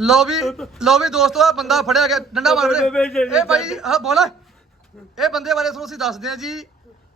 ਲੋ ਵੀ ਲੋ ਵੀ ਦੋਸਤੋ ਆ ਬੰਦਾ ਫੜਿਆ ਗਿਆ ਡੰਡਾ ਮਾਰ ਰਿਹਾ। ਇਹ ਬਾਈ ਹਾਂ ਬੋਲ। ਇਹ ਬੰਦੇ ਬਾਰੇ ਤੁਹਾਨੂੰ ਅਸੀਂ ਦੱਸਦੇ ਆ ਜੀ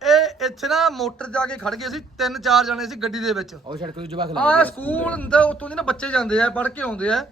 ਇਹ ਇੱਥੇ ਨਾ ਮੋਟਰ ਜਾ ਕੇ ਖੜ ਗਏ ਸੀ ਤਿੰਨ ਚਾਰ ਜਣੇ ਸੀ ਗੱਡੀ ਦੇ ਵਿੱਚ। ਉਹ ਸੜਕ ਤੋਂ ਜਵਾਕ ਆ ਸਕੂਲ ਦਾ ਉਤੋਂ ਦੀ ਨਾ ਬੱਚੇ ਜਾਂਦੇ ਆ ਪੜ੍ਹ ਕੇ ਆਉਂਦੇ ਆ।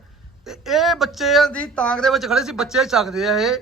ਤੇ ਇਹ ਬੱਚਿਆਂ ਦੀ ਤਾਂਗ ਦੇ ਵਿੱਚ ਖੜੇ ਸੀ ਬੱਚੇ ਚੱਕਦੇ ਆ ਇਹ।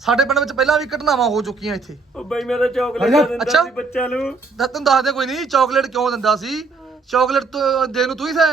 ਸਾਡੇ ਪਿੰਡ ਵਿੱਚ ਪਹਿਲਾਂ ਵੀ ਘਟਨਾਵਾਂ ਹੋ ਚੁੱਕੀਆਂ ਇੱਥੇ। ਉਹ ਬਾਈ ਮੇਰਾ ਚਾਕਲੇਟ ਦਿੰਦਾ। ਸੀ ਬੱਚਿਆਂ ਨੂੰ। ਤਾਂ ਤੈਨੂੰ ਦੱਸਦੇ ਕੋਈ ਨਹੀਂ ਚਾਕਲੇਟ ਕਿਉਂ ਦਿੰਦਾ ਸੀ? ਚਾਕਲੇਟ ਤੋਂ ਦੇਣ ਨੂੰ ਤੂੰ ਹੀ ਸਾ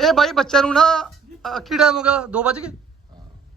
ਇਹ ਬਾਈ ਬੱਚਿਆਂ ਨੂੰ ਨਾ ਕੀ ਟਾਈਮ ਹੋ ਗਿਆ 2 ਵਜ ਗਏ?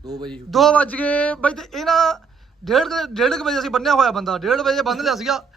2 ਵਜੇ ਛੁੱਟੀ। 2 ਵਜ ਗਏ। ਬਾਈ ਤੇ ਇਹ ਨਾ ਡੇਢ ਕੁ- ਡੇਢ ਕੁ ਵਜੇ ਅਸੀਂ ਬੰਨਿਆ ਹੋਇਆ ਬੰਦਾ ਡੇਢ ਵਜੇ ਬੰਨ ਲਿਆ ਸੀਗਾ।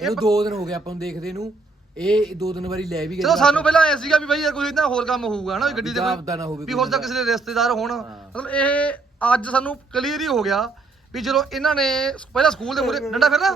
ਇਹਨੂੰ 2 ਦਿਨ ਹੋ ਗਏ ਆਪਾਂ ਨੂੰ ਦੇਖਦੇ ਨੂੰ। ਇਹ ਦੋ ਤਿੰਨ ਵਾਰੀ ਲੈ ਵੀ ਗਏ ਚਲੋ ਸਾਨੂੰ ਪਹਿਲਾਂ ਐ ਸੀਗਾ ਵੀ ਬਾਈ ਇਹ ਕੋਈ ਨਾ ਹੋਰ ਕੰਮ ਹੋਊਗਾ ਨਾ ਵੀ ਗੱਡੀ ਦੇ ਪੰਜਾਬ ਕੋਈ- ਦਾ ਨਾ ਹੋਵੇ ਵੀ ਹੋ ਸਕਦਾ ਕਿਸੇ ਦੇ ਰਿਸ਼ਤੇਦਾਰ ਹੋਣ। ਮਤਲਬ ਇਹ ਅੱਜ ਸਾਨੂੰ ਕਲੀਅਰ ਹੀ ਹੋ ਗਿਆ ਵੀ ਜਦੋਂ ਇਹਨਾਂ ਨੇ ਪਹਿਲਾਂ ਸਕੂਲ ਦੇ ਮੂਰੇ ਡੰਡਾ ਫਿਰਨਾ?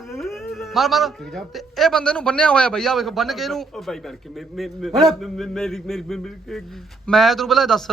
ਮਾਰ ਮਾਰ। ਤੇ ਇਹ ਬੰਦੇ ਨੂੰ ਬੰਨਿਆ ਹੋਇਆ ਬਈ ਆ ਵੇਖੋ ਬੰਨ ਕੇ ਇਹਨੂੰ ਉਹ ਬਾਈ ਬਣ ਕੇ ਮੇ- ਮੇ- ਮੇ- ਮੇ- ਮੇਰੀ ਮੇਰੀ ਮੇਰੀ ਮੈਂ ਤੈਨੂੰ ਪਹਿਲਾਂ ਦੱਸ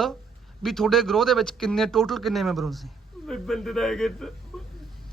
ਵੀ ਤੁਹਾਡੇ ਗਰੋਹ ਦੇ ਵਿੱਚ ਕਿੰਨੇ ਟੋਟਲ ਕਿੰਨੇ ਮੈਂਬਰ ਹੋ ਤੁਸੀਂ ਬੰਦੇ ਦਾ ਹੈਗੇ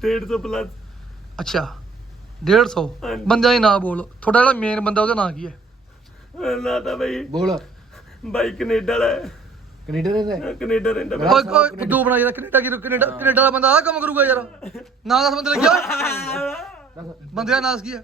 150 ਪਲੱਸ ਅੱਛਾ 150 ਹਾਂਜੀ। ਬੰਦਿਆਂ ਦੇ ਨਾਂ ਬੋਲ। ਤੁਹਾਡਾ ਜਿਹੜਾ ਮੇਨ ਬੰਦਾ ਉਹਦਾ ਨਾਂ ਕੀ ਹੈ? ਨਾ ਤਾਂ ਬਾਈ ਬੋਲ। ਬਾਈ ਕੈਨੇਡਾ ਵਾਲਾ ਹੈ। ਕੈਨੇਡਾ ਰਹਿੰਦਾ ਕੈਨੇਡਾ ਰਹਿੰਦਾ ਬਾਈ। ਓਏ ਬਣਾ ਜਿਹੜਾ ਕੈਨੇਡਾ ਕੀ ਕੈਨੇਡਾ ਕੈਨੇਡਾ ਵਾਲਾ ਬੰਦਾ ਆ ਕੰਮ ਕਰੂਗਾ ਯਾਰ। ਨਾਂ ਦੱਸ ਬੰਦੇ ਲੱਗਿਆ ਬੰਦੇ ਦਾ ਨਾਂ ਕੀ ਹੈ?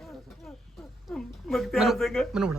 ਮਗਤਿਆਰ ਸਿੰਘ। ਮੈਨੂੰ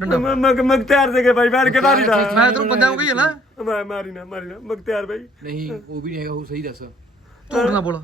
ਡੰਡਾ। ਮ- ਮਗ ਮਗਤਿਆਰ ਸਿੰਘ ਬਾਈ ਮਾਰ ਕੇ ਮਾਰੀ ਨਾ। ਮੈਂ ਤੈਨੂੰ ਬੰਦਿਆਂ ਨੂੰ ਕਹੀ ਹੈ ਨਾ ਮੈਂ ਮਾਰੀ ਨਾ ਮਾਰੀ ਨਾ। ਮਗਤਿਆਰ ਬਾਈ ਨਹੀਂ ਉਹ ਵੀ ਨਹੀਂ ਹੈਗਾ ਉਹ ਸਹੀ ਦੱਸ। ਝੂਠ ਨਾ ਬੋਲ।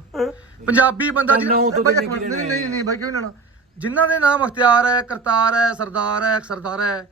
ਪੰਜਾਬੀ ਬੰਦਾ ਤੂੰ ਨਾਂ ਉਦੋਂ ਬਾਈ ਦੇ ਇੱਕ ਮਿੰਟ, ਕੀ ਨਹੀਂ ਨਹੀਂ ਨਹੀਂ ਬਾਈ ਕਿਉਂ ਲੈਣਾ? ਜਿਨ੍ਹਾਂ ਦੇ ਨਾਮ ਅਖਤਿਆਰ ਹੈ ਕਰਤਾਰ ਹੈ ਸਰਦਾਰ ਹੈ ਸਰਦਾਰ ਹੈ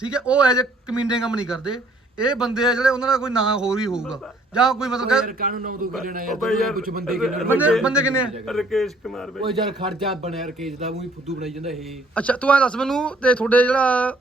ਠੀਕ ਹੈ ਉਹ ਇਹ ਜੇ ਕਮੀਨੇ ਕੰਮ ਨਹੀਂ ਕਰਦੇ। ਇਹ ਬੰਦੇ ਆ ਜਿਹੜੇ ਉਹਨਾਂ ਦਾ ਕੋਈ ਨਾਂ ਹੋਰ ਹੀ ਹੋਊਗਾ। ਜਾਂ ਕੋਈ ਮਤਲਬ ਯਾਰ ਕਿ ਕਾਨੂੰ ਨਾ ਤੂੰ ਲੈਣਾ ਯਾਰ ਬਾਈ ਯਾਰ, ਕੁਝ ਬੰਦੇ ਕਿੰਨੇ? ਬੰਦੇ ਬੰਦੇ ਕਿੰਨੇ ਆ? ਰਕੇਸ਼ ਕੁਮਾਰ ਬਾਈ। ਓਏ ਯਾਰ ਖਰਚਾ ਬਣਿਆ ਰਕੇਸ਼ ਦਾ ਉਹੀ ਫੁੱਦੂ ਬਣਾਈ ਜਾਂਦਾ ਇਹ। ਅੱਛਾ ਤੂੰ ਐ ਦੱਸ ਮੈਨੂੰ ਤੇ ਤੁਹਾਡੇ ਜਿਹੜਾ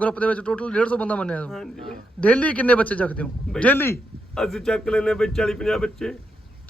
ਗਰੁੱਪ ਦੇ ਵਿੱਚ ਟੋਟਲ 150 ਬੰਦਾ ਮੰਨਿਆ ਤੂੰ। ਹਾਂਜੀ। ਡੇਲੀ ਕਿੰਨੇ ਬੱਚੇ ਚੱਕਦੇ ਹੋ? ਡੇਲੀ? ਅਸੀਂ ਚੱਕ ਲੈਨੇ ਬਈ 40 50 ਬੱਚੇ।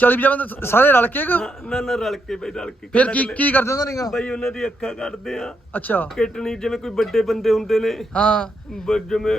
40 50 ਬੰਦੇ ਸਾਰੇ ਰਲ ਕੇ ਕਿ? ਨਾ- ਨਾ ਨਾ ਰਲ ਕੇ ਬਈ ਰਲ ਕੇ ਫਿਰ ਕੀ ਕੀ ਕਰਦੇ ਹੁੰਦਾ ਨਹੀਂਗਾ ਬਈ ਉਹਨਾਂ ਦੀ ਅੱਖਾਂ ਕੱਢਦੇ ਆ। ਅੱਛਾ। ਕਿਟਣੀ ਜਿਵੇਂ ਕੋਈ ਵੱਡੇ ਬੰਦੇ ਹੁੰਦੇ ਨੇ। ਹਾਂ। ਬ- ਜਿਵੇਂ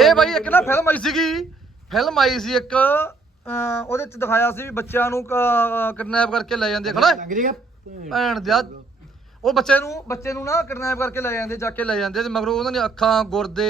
ਇਹ ਬਾਈ ਇੱਕ ਨਾ ਫਿਲਮ ਆਈ ਸੀਗੀ। ਫਿਲਮ ਆਈ ਸੀ ਇੱਕ ਅਹ, ਉਹਦੇ ਚ ਦਿਖਾਇਆ ਸੀ ਵੀ ਬੱਚਿਆਂ ਨੂੰ ਕਿਡਨੈਪ ਕਰਕੇ ਲੈ ਜਾਂਦੇ ਖੜਾ ਲੱਗ ਭੈਣ ਦਿਆ ਉਹ ਬੱਚੇ ਨੂੰ ਬੱਚੇ ਨੂੰ ਨਾ ਕਿਡਨੈਪ ਕਰਕੇ ਲੈ ਜਾਂਦੇ ਜਾ ਕੇ ਲੈ ਜਾਂਦੇ ਤੇ ਮਗਰੋਂ ਉਹਨਾਂ ਦੀਆਂ ਅੱਖਾਂ ਗੁਰਦੇ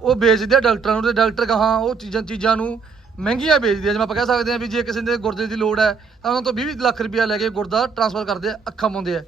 ਉਹ ਵੇਚਦੇ ਆ ਡਾਕਟਰਾਂ ਨੂੰ ਤੇ ਡਾਕਟਰ ਕਹਾਂ ਉਹ ਚੀਜ਼ਾਂ ਚੀਜ਼ਾਂ ਨੂੰ। ਮਹਿੰਗੀਆਂ ਵੇਚਦੇ ਆ ਜਿਵੇਂ ਆਪਾਂ ਕਹਿ ਸਕਦੇ ਆ ਵੀ ਜੇ ਕਿਸੇ ਦੇ ਗੁਰਦੇ ਦੀ ਲੋੜ ਹੈ ਤਾਂ ਉਹਨਾਂ ਤੋਂ 20 20 ਲੱਖ ਰੁਪਇਆ ਲੈ ਕੇ ਗੁਰਦਾ ਟ੍ਰਾਂਸਫਰ ਕਰਦੇ ਆ ਅੱਖਾਂ ਪਾਉਂਦੇ ਆ।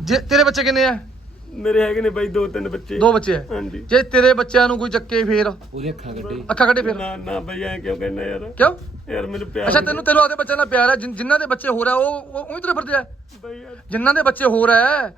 ਜੇ ਤੇਰੇ ਬੱਚੇ ਕਿੰਨੇ ਆ? ਮੇਰੇ ਹੈਗੇ ਨੇ ਬਾਈ ਦੋ ਤਿੰਨ ਬੱਚੇ। ਦੋ ਬੱਚੇ ਆ? ਹਾਂਜੀ। ਜੇ ਤੇਰੇ ਬੱਚਿਆਂ ਨੂੰ ਕੋਈ ਚੱਕੇ ਫੇਰ? ਉਹਦੇ ਅੱਖਾਂ ਕੱਢੇ। ਅੱਖਾਂ ਕੱਢੇ ਫੇਰ? ਨਾ ਨਾ ਬਈ ਐ ਕਿਉਂ ਕਹਿੰਦਾ ਯਾਰ? ਕਿਉਂ? ਯਾਰ ਮੈਨੂੰ ਪਿਆਰ ਅੱਛਾ ਤੈਨੂੰ ਤੈਨੂੰ ਆਪਦੇ ਬੱਚਿਆਂ ਨਾਲ ਪਿਆਰ ਹੈ ਜਿਨ- ਜਿਨ੍ਹਾਂ ਦੇ ਬੱਚੇ ਹੋਰ ਆ ਉਹ ਉਹ ਉਹੀ ਤੇਰੇ ਫਿਰਦੇ ਆ। ਬਈ ਯਾਰ। ਜਿਨ੍ਹਾਂ ਦੇ ਬੱਚੇ ਹੋਰ ਆ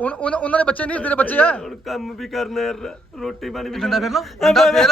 ਉਨ- ਉਨ- ਉਹਨਾਂ ਦੇ ਬੱਚੇ ਨਹੀਂ ਤੇਰੇ ਬੱਚੇ ਆ। ਹੁਣ ਕੰਮ ਵੀ ਕਰਨਾ ਯਾਰ ਰੋਟੀ ਪਾਣੀ ਵੀ ਡੰਡਾ ਫੇਰ ਨਾ। ਡੰਡਾ ਫੇਰ।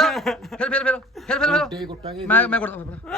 ਫਿਰ ਫਿਰ ਫਿਰ। ਫਿਰ ਫਿਰ ਫਿਰ। ਕੁੱਟਾਂਗੇ ਮੈਂ ਮੈਂ ਕੁੱਟਦਾ ਫਿਰ।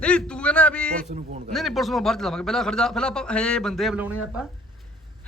ਨਹੀਂ ਤੂੰ ਕਹਿੰਦਾ ਵੀ ਪੁਲਿਸ ਨੂੰ ਫੋਨ ਕਰ। ਨਹੀਂ ਨਹੀਂ ਪੁਲਿਸ ਨੂੰ ਬਾਹਰ ਚਲਾਵਾਂਗੇ ਪਹਿਲਾਂ ਖੜ ਜਾ। ਪਹਿਲਾਂ ਆਪਾਂ ਹੈ ਬੰਦੇ ਬੁਲਾਉਣੇ ਆ ਆਪਾਂ।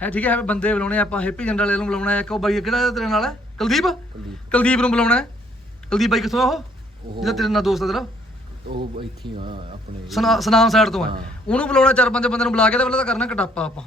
ਹੈ ਠੀਕ ਹੈ ਬੰਦੇ ਬੁਲਾਉਣੇ ਆ ਆਪਾਂ। ਹੈਪੀ ਜੰਡਲ ਵਾਲੇ ਨੂੰ ਬੁਲਾਉਣਾ ਹੈ। ਇੱਕ ਉਹ ਬਾਈ ਕਿਹੜਾ ਤੇਰੇ ਨਾਲ? ਹੈ ਕੁਲਦੀਪ। ਕੁਲਦੀਪ ਨੂੰ ਬੁਲਾਉਣਾ ਹੈ। ਕੁਲਦੀਪ ਬਾਈ ਕਿੱਥੋਂ ਆ ਉਹ? ਜਿਹੜਾ ਤੇਰੇ ਨਾਲ ਦੋਸਤ ਆ ਤੇਰਾ? ਉਹ ਇੱਥੇ ਆ ਆਪਣੇ ਸਨਾ- ਸਨਾਮ ਸਾਈਡ ਤੋਂ ਹੈ ਹਾਂ। ਉਹਨੂੰ ਬੁਲਾਉਣਾ ਚਾਰ ਪੰਜ ਬੰਦੇ ਨੂੰ ਬੁਲਾ ਕੇ ਤੇ ਪਹਿਲਾਂ ਤਾਂ ਕਰਨਾ ਕਟਾਪਾ ਆਪਾਂ।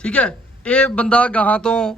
ਠੀਕ ਹੈ? ਇਹ ਬੰਦਾ ਗਾਹਾਂ ਤੋਂ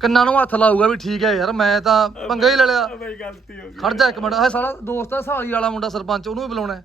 ਕੰਨਾਂ ਨੂੰ ਹੱਥ ਲਾਊਗਾ ਵੀ ਠੀਕ ਹੈ ਯਾਰ ਮੈਂ ਤਾਂ ਪੰਗਾ ਹੀ ਲੈ ਲਿਆ। ਆ ਬਈ ਗਲਤੀ ਹੋ ਗਈ। ਖੜ ਜਾ ਇੱਕ ਮਿੰਟ। ਇਹ ਸਾਲਾ ਦੋਸਤ ਆ ਸਾਲੀ ਵਾਲਾ ਮੁੰਡਾ ਸਰਪੰਚ ਉਹਨੂੰ ਵੀ ਬੁਲਾਉਣਾ ਹੈ।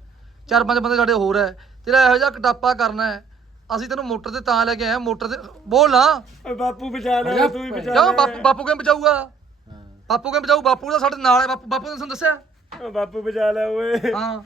ਚਾਰ ਪੰਜ ਬੰਦੇ ਸਾਡੇ ਹੋਰ ਹੈ। ਤੇਰਾ ਇਹੋ ਜਿਹਾ ਕਟਾਪਾ ਕਰਨਾ ਹੈ। ਅਸੀਂ ਤੈਨੂੰ ਮੋਟਰ ਤੇ ਤਾਂ ਲੈ ਕੇ ਆਏ ਹਾਂ, ਮੋਟਰ ਤੇ ਬੋਲ ਨਾ ਓਏ ਬਾਪੂ ਬਚਾ ਲੈ ਤੂੰ ਵੀ ਬਚਾ ਕਿਉਂ? ਲੈ। ਬਾਪੂ ਬਾਪੂ ਕਿਵੇਂ ਬਚਾਊਗਾ? ਹਾਂ ਬਾਪੂ ਕਿਵੇਂ ਬਚਾਊ? ਬਾਪੂ ਦਾ ਸਾਡੇ ਨਾਲ ਹੈ। ਬਾਪੂ ਬਾਪੂ ਨੇ ਤੁਹਾਨੂੰ ਦੱਸਿਆ। ਬਾਪੂ ਬਚਾ ਲੈ ਓਏ। ਹਾਂ।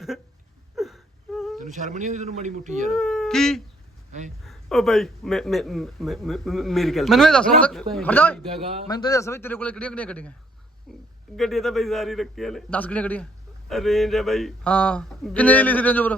ਤੈਨੂੰ ਸ਼ਰਮ ਨਹੀਂ ਆਉਂਦੀ ਤੈਨੂੰ ਮਾੜੀ ਮੁੱਠੀ ਯਾਰ? ਕੀ? ਹੈ? ਓ ਬਾਈ ਮੈਂ ਮੈਂ ਮੈਂ- ਮੈਂ- ਮੈਂ- ਮੇਰੀ ਗੱਲ ਮੈਨੂੰ ਇਹ ਦੱਸ ਹੁਣ ਖੜ ਜਾ ਦਾਗਾ ਮੈਨੂੰ ਤਾਂ ਇਹ ਦੱਸ ਵੀ ਤੇਰੇ ਕੋਲੇ ਕਿਹੜੀਆਂ ਕਿਹੜੀਆਂ ਗੱਡੀਆਂ? ਗੱਡੀ ਤਾਂ ਬਈ ਸਾਰੀ ਰੱਖੀਆਂ ਨੇ। 10 ਕਿਹੜੀਆਂ ਗੱਡੀਆਂ? ਰੇਂਜ ਹੈ ਬਾਈ। ਹਾਂ ਕਿੰਨੇ ਦੀ ਲਈ ਸੀ ਰੇਂਜ ਓਵਰ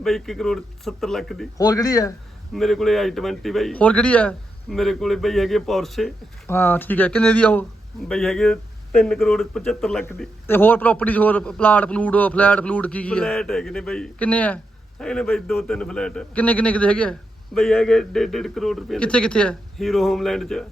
ਬਾਈ 1 ਕਰੋੜ 70 ਲੱਖ ਦੀ। ਹੋਰ ਕਿਹੜੀ ਹੈ? ਮੇਰੇ ਕੋਲੇ i20 ਬਾਈ। ਹੋਰ ਕਿਹੜੀ ਹੈ? ਮੇਰੇ ਕੋਲੇ ਬਈ ਹੈਗੇ ਪੋਰਸ਼ੇ ਹਾਂ ਠੀਕ ਹੈ। ਕਿੰਨੇ ਦੀ ਆ ਉਹ? ਬਈ ਹੈਗੇ 3 ਕਰੋੜ 75 ਲੱਖ ਦੀ। ਤੇ ਹੋਰ ਪ੍ਰਾਪਰਟੀਜ਼ ਹੋਰ ਪਲਾਟ ਪਲੂਟ ਫਲੈਟ ਫਲੂਟ ਕੀ ਕੀ ਹੈ? ਫਲੈਟ ਹੈਗੇ ਨੇ ਬਈ। ਕਿੰਨੇ ਹੈ? ਹੈਗੇ ਨੇ ਬਈ ਦੋ ਤਿੰਨ ਫਲੈਟ ਕਿੰਨੇ ਕਿੰਨੇ ਕਿਤੇ ਹੈਗੇ ਆ? ਬਈ ਹੈਗੇ 1.5 ਕਰੋੜ ਰੁਪਏ ਕਿੱਥੇ ਕਿੱਥੇ ਹੈ? ਹੀਰੋ ਹੋਮਲੈਂਡ ਚ।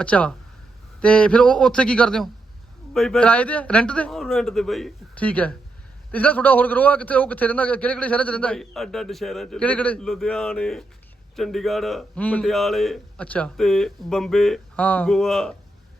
ਅੱਛਾ। ਤੇ ਫਿਰ ਉਹ ਉੱਥੇ ਕੀ ਕਰਦੇ ਹੋ? ਬਈ ਬਈ ਕਿਰਾਏ ਤੇ? ਰੈਂਟ ਤੇ? ਰੈਂਟ ਤੇ ਬਈ। ਠੀਕ ਹੈ। ਤੇ ਜਿਹੜਾ ਤੁਹਾਡਾ ਹੋਰ ਗਰੋਹ ਆ ਕਿੱਥੇ ਉਹ ਕਿੱਥੇ ਰਹਿੰਦਾ? ਕਿਹੜੇ ਕਿਹੜੇ ਸ਼ਹਿਰਾਂ 'ਚ ਰਹਿੰਦਾ? ਬਈ ਅੱਡ ਅੱਡ ਸ਼ਹਿਰਾਂ ਚ। ਕਿਹੜੇ- ਕਿਹੜੇ? ਲੁਧਿਆਣੇ ਚੰਡੀਗੜ੍ਹ। ਪਟਿਆਲੇ ਅੱਛਾ। ਤੇ ਬੰਬੇ ਹਾਂ। ਗੋਆ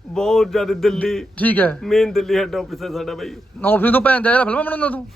ਬਹੁਤ ਜ਼ਿਆਦਾ ਦਿੱਲੀ। ਠੀਕ ਹੈ। ਮੇਨ ਦਿੱਲੀ ਹੈੱਡ ਆਫਿਸ ਹੈ ਸਾਡਾ ਬਈ। ਫਿਰ ਤੋਂ ਭੈਣ ਦਾ ਯਾਰ ਫਿਲਮਾਂ ਬਣਾਉਂਦਾ ਤੂੰ?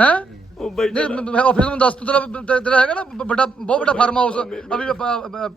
ਹੈ? ਉਹ ਬਾਈ ਨਹੀਂ ਮੈਂ ਆਫਿਸ ਨੂੰ ਦੱਸ ਤੂੰ ਤੇਰਾ ਤੇਰਾ ਹੈਗਾ ਨਾ ਵੱਡਾ ਬਹੁਤ ਵੱਡਾ ਫਾਰਮ ਹਾਊਸ ਅਭੀ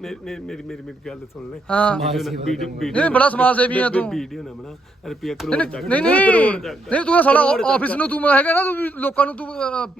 ਮੇਰੀ ਮੇਰੀ ਮੇਰੀ ਗੱਲ ਸੁਣ ਲੈ। ਹਾਂ। ਵੀਡੀਓ ਨਹੀਂ ਬੜਾ ਸਮਾਜ ਸੇਵੀ ਹੈ ਤੂੰ। ਵੀਡੀਓ ਨਾ ਬਣਾ ਰੁਪਿਆ ਕਰੋੜ ਚੱਕ ਨਹੀਂ ਨਹੀਂ ਨਹੀਂ ਤੂੰ ਤਾਂ ਸਾਡਾ ਆਫਿਸ ਨੂੰ ਤੂੰ ਹੈਗਾ ਨਾ ਤੂੰ ਲੋਕਾਂ ਨੂੰ ਤੂੰ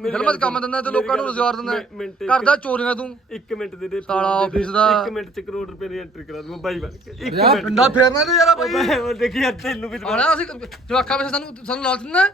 ਫਿਲਮਾਂ 'ਚ ਕੰਮ ਦਿੰਦਾ ਤੇ ਲੋਕਾਂ ਨੂੰ ਰੋਜ਼ਗਾਰ ਦਿੰਦਾ। ਕਰਦਾ ਚੋਰੀਆਂ ਤੂੰ। 1 ਮਿੰਟ ਦੇ ਦੇ ਸਾਲਾ ਆਫਿਸ ਦਾ। 1 ਮਿੰਟ ਚ ਕਰੋੜ ਰੁਪਏ ਦੀ ਐਂਟਰੀ ਕਰਾ ਦੂੰਗਾ ਬਾਈ ਬਣ ਕੇ। 1 ਯਾਰ, ਮਿੰਟ। ਡੰਡਾ ਫੇਰਨਾ ਤੇ ਯਾਰ ਬਾਈ। ਉਹ ਦੇਖੀ ਤੈਨੂੰ ਵੀ ਆਣਾ ਅਸੀਂ ਜਵਾਕਾਂ ਵਿੱਚ ਸਾਨੂੰ ਸਾਨੂੰ ਲਾਲਚ ਦਿੰਦਾ।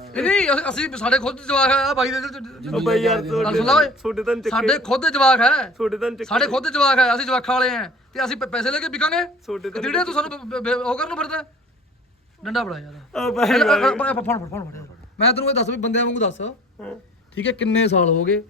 ਨਹੀਂ ਨਹੀਂ ਅਸੀਂ- ਅਸੀਂ ਸਾਡੇ ਖੁਦ ਦੇ ਜਵਾਕ ਆ ਬਾਈ ਦੇ ਬਾਈ ਯਾਰ ਗੱਲ ਸੁਣ ਲਾ ਓਏ। ਛੋਟੇ ਤਾਂ ਚੱਕੇ। ਸਾਡੇ ਖੁਦ ਦੇ ਜਵਾਕ ਹੈ। ਛੋਟੇ ਤਾਂ ਚੱਕੇ। ਸਾਡੇ ਖੁਦ ਦੇ ਜਵਾਕ ਹੈ ਅਸੀਂ ਜਵਾਕਾਂ ਵਾਲੇ ਆ। ਤੇ ਅਸੀਂ ਪ- ਪੈਸੇ ਲੈ ਕੇ ਵਿਕਾਂਗੇ? ਤਾਂ ਜਿਹੜੇ ਤੂੰ ਸਾਨੂੰ ਬ- ਬ- ਬ- ਉਹ ਕਰਨ ਨੂੰ ਫਿਰਦਾ? ਡੰਡਾ ਫੜਾ ਯਾਰ। ਆ ਬਾਈ ਫੋਨ ਫੜ ਮੈਂ ਤੈਨੂੰ ਇਹ ਦੱਸ ਵੀ ਬੰਦਿਆਂ ਵਾਂਗੂ ਦੱਸ। ਠੀਕ ਹੈ ਕਿੰਨੇ ਸਾਲ ਹੋ ਗਏ?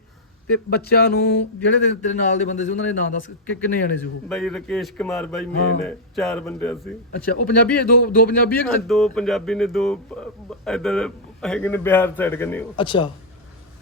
ਤੇ ਬੱਚਿਆਂ ਨੂੰ ਜਿਹੜੇ ਤੇਰੇ- ਤੇਰੇ ਨਾਲ ਦੇ ਬੰਦੇ ਸੀ ਉਹਨਾਂ ਦੇ ਨਾਂ ਦੱਸ ਕਿ ਕਿੰਨੇ ਜਾਣੇ ਸੀ ਉਹ? ਬਾਈ ਰਕੇਸ਼ ਕੁਮਾਰ ਬਾਈ ਮੇਨ ਹੈ। ਚਾਰ ਬੰਦੇ ਅਸੀਂ। ਅੱਛਾ ਉਹ ਪੰਜਾਬੀ ਹੈ? ਦੋ ਦੋ ਪੰਜਾਬੀ ਹੈ ਕਿ ਦੋ ਪੰਜਾਬੀ ਨੇ ਦੋ ਇਧਰ ਹੈਗੇ ਨੇ ਬਿਹਾਰ ਸਾਈਡ ਕਨੇ ਉਹ ਅੱਛਾ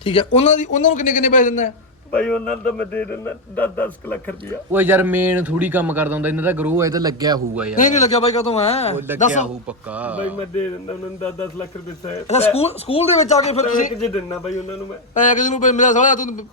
ਠੀਕ ਹੈ। ਉਹਨਾਂ ਦੀ ਉਹਨਾਂ ਨੂੰ ਕਿੰਨੇ ਕਿੰਨੇ ਪੈਸੇ ਦਿੰਦਾ ਹੈ? ਬਾਈ ਉਹਨਾਂ ਨੂੰ ਤਾਂ ਮੈਂ ਦੇ ਦਿੰਦਾ 10 10 ਲੱਖ ਰੁਪਇਆ। ਉਹ ਯਾਰ ਮੇਨ ਥੋੜੀ ਕੰਮ ਕਰਦਾ ਹੁੰਦਾ ਇਹਨਾਂ ਦਾ ਗਰੋ ਹੈ ਤਾਂ ਲੱਗਿਆ ਹੋਊਗਾ ਯਾਰ। ਨਹੀਂ ਨਹੀਂ ਲੱਗਿਆ ਬਾਈ ਕਦੋਂ ਹੈ? ਉਹ ਲੱਗਿਆ ਹੋਊ ਪੱਕਾ। ਬਾਈ ਮੈਂ ਦੇ ਦਿੰਦਾ ਉਹਨਾਂ ਨੂੰ 10 10 ਲੱਖ ਰੁਪਏ ਅੱਛਾ ਸਕੂਲ ਸਕੂਲ ਦੇ ਵਿੱਚ ਆ ਕੇ ਫਿਰ ਤੁਸੀਂ ਪੈਕ ਜੇ ਦਿੰਦਾ ਬਾਈ ਉਹਨਾਂ ਨੂੰ ਮੈਂ? ਪੈਕੇਜ ਨੂੰ? ਮਿਲਿਆ ਸਾਲਿਆ ਤੂੰ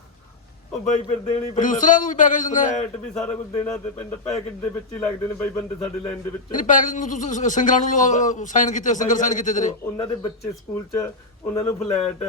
ਉਹ ਬਾਈ ਫਿਰ ਦੇਣੀ ਪੈਂਦਾ। ਪ੍ਰੋਡਿਊਸਰਾਂ ਨੂੰ ਵੀ ਪੈਕੇਜ ਦਿੰਦਾ? ਹੈ? ਫਲੈਟ ਵੀ ਸਾਰਾ ਕੁਝ ਦੇਣਾ ਤੇ ਪੈਂਦਾ ਪੈਕੇਜ ਦੇ ਵਿੱਚ ਹੀ ਲੱਗਦੇ ਨੇ ਬਾਈ ਬੰਦੇ ਸਾਡੇ ਲਾਈਨ ਦੇ ਵਿੱਚ। ਨਹੀਂ ਪੈਕੇਜ ਨੂੰ ਤੂੰ ਸਿੰਗਰਾਂ ਨੂੰ ਸਾਈਨ ਕੀਤੇ ਸਿੰਗਰ ਸਾਈਨ ਕੀਤੇ ਤੇਰੇ? ਉਹ- ਉਹਨਾਂ ਦੇ ਬੱਚੇ ਸਕੂਲ 'ਚ ਉਹਨਾਂ ਨੂੰ ਫਲੈਟ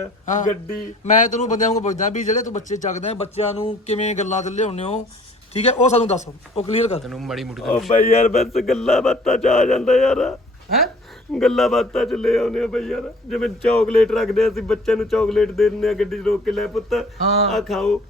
ਗੱਡੀ। ਮੈਂ ਤੈਨੂੰ ਬੰਦਿਆਂ ਨੂੰ ਪੁੱਛਦਾ ਵੀ ਜਿਹੜੇ ਤੂੰ ਬੱਚੇ ਚੱਕਦੇ ਆ ਬੱਚਿਆਂ ਨੂੰ ਕਿਵੇਂ ਗੱਲਾਂ ਤੇ ਲਿਆਉਂਦੇ ਹੋ? ਠੀਕ ਹੈ ਉਹ ਸਾਨੂੰ ਦੱਸ ਉਹ ਕਲੀਅਰ ਕਰ ਤੈਨੂੰ ਮਾੜੀ ਮੋਟੀ ਉਹ ਬਾਈ ਯਾਰ ਬਸ ਗੱਲਾਂ ਬਾਤਾਂ 'ਚ ਆ ਜਾਂਦਾ ਯਾਰ। ਹੈ? ਗੱਲਾਂ ਬਾਤਾਂ 'ਚ ਲੈ ਆਉਨੇ ਆ ਬਈ ਯਾਰ। ਜਿਵੇਂ ਚਾਕਲੇਟ ਰੱਖਦੇ ਆ ਅਸੀਂ ਬੱਚਿਆਂ ਨੂੰ ਚਾਕਲੇਟ ਦੇ ਦਿੰਦੇ ਆ ਗੱਡੀ 'ਚ ਰੋਕ ਕੇ ਲੈ ਪੁੱਤ ਹਾਂ। ਆ ਖਾਓ।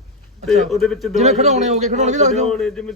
ਤੇ ਉਹਦੇ ਵਿੱਚ ਜਿਵੇਂ ਖਿਡੌਣੇ ਹੋ ਗਏ, ਖਿਡੌਣੇ ਵੀ ਰੱਖਦੇ ਹੋ? ਖਿਡੌਣੇ ਜਿਵੇਂ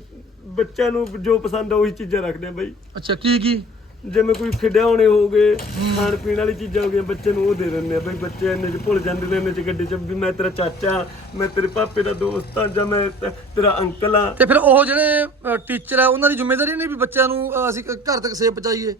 ਬੱਚਿਆਂ ਨੂੰ ਜੋ ਪਸੰਦ ਆ ਉਹੀ ਚੀਜ਼ਾਂ ਰੱਖਦੇ ਆ ਬਈ। ਅੱਛਾ ਕੀ ਕੀ? ਜਿਵੇਂ ਕੋਈ ਖਿਡੌਣੇ ਹੋ ਗਏ ਖਾਣ ਪੀਣ ਵਾਲੀ ਚੀਜ਼ਾਂ ਹੋ ਗਈਆਂ ਬੱਚੇ ਨੂੰ ਉਹ ਦੇ ਦਿੰਦੇ ਆ ਬਈ ਬੱਚੇ ਇੰਨੇ ਚ ਭੁੱਲ ਜਾਂਦੇ ਨੇ ਇੰਨੇ ਚ ਗੱਡੀ ਚ ਵੀ ਮੈਂ ਤੇਰਾ ਚਾਚਾ ਮੈਂ ਤੇਰੇ ਪਾਪੇ ਦਾ ਦੋਸਤ ਆ ਜਾਂ ਮੈਂ ਤ- ਤੇਰਾ ਅੰਕਲ ਆ। ਤੇ ਫਿਰ ਉਹ ਜਿਹੜੇ ਟੀਚਰ ਆ ਉਹਨਾਂ ਦੀ ਜ਼ਿੰਮੇਵਾਰੀ ਨਹੀਂ ਵੀ ਬੱਚਿਆਂ ਨੂੰ ਅਹ, ਅਸੀਂ ਘਰ ਤੱਕ ਸੇਫ ਪਹੁੰਚਾਈਏ?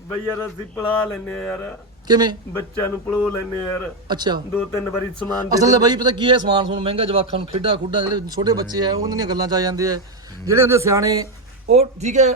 ਬਈ ਯਾਰ ਅਸੀਂ ਪੜਾ ਲੈਨੇ ਆ ਯਾਰ। ਕਿਵੇਂ? ਬੱਚਿਆਂ ਨੂੰ ਪੜੋ ਲੈਨੇ ਯਾਰ। ਅੱਛਾ। ਦੋ ਤਿੰਨ ਵਾਰੀ ਸਮਾਨ ਦੇ ਅਸਲ ਤੇ ਬਾਈ ਪਤਾ ਕੀ ਹੈ? ਸਮਾਨ ਸਮੂਨ ਮਹਿੰਗਾ ਜਵਾਕਾਂ ਨੂੰ ਖੇਡਾਂ ਖੁੱਡਾਂ ਜਿਹੜੇ ਛੋਟੇ ਬੱਚੇ ਆ ਉਹਨਾਂ ਦੀਆਂ ਗੱਲਾਂ ਚ ਆ ਜਾਂਦੇ ਆ। ਜਿਹੜੇ ਹੁੰਦੇ ਸਿਆਣੇ ਉਹ ਠੀਕ ਹੈ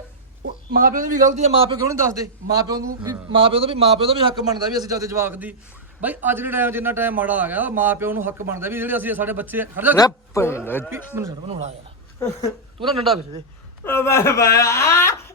ਉਹ ਮਾਪਿਓ ਦੀ ਵੀ ਗਲਤੀ ਹੈ ਮਾਪਿਓ ਕਿਉਂ ਨਹੀਂ ਦੱਸਦੇ? ਮਾਪਿਓ ਨੂੰ ਵੀ ਮਾਪਿਓ ਦਾ ਵੀ ਮਾਪਿਓ ਦਾ ਵੀ ਹੱਕ ਬਣਦਾ ਵੀ ਅਸੀਂ ਜਾਂਦੇ ਜਵਾਕ ਦੀ। ਬਾਈ ਅੱਜ ਦੇ ਟਾਈਮ ਜਿੰਨਾ ਟਾਈਮ ਮਾੜਾ ਆ ਗਿਆ ਮਾਪਿਓ ਨੂੰ ਹੱਕ ਬਣਦਾ ਵੀ ਜਿਹੜੇ ਅਸੀਂ ਸਾਡੇ ਬੱਚੇ ਖੜ ਜਾ। ਵੀ ਮੈਨੂੰ ਛੱਡ ਮੈਨੂੰ ਬਣਾ ਯਾਰ। ਤੂੰ ਨਾ ਡੰਡਾ ਫਿਰ ਦੇ। ਆ ਬਾਏ ਬਾਏ ਆ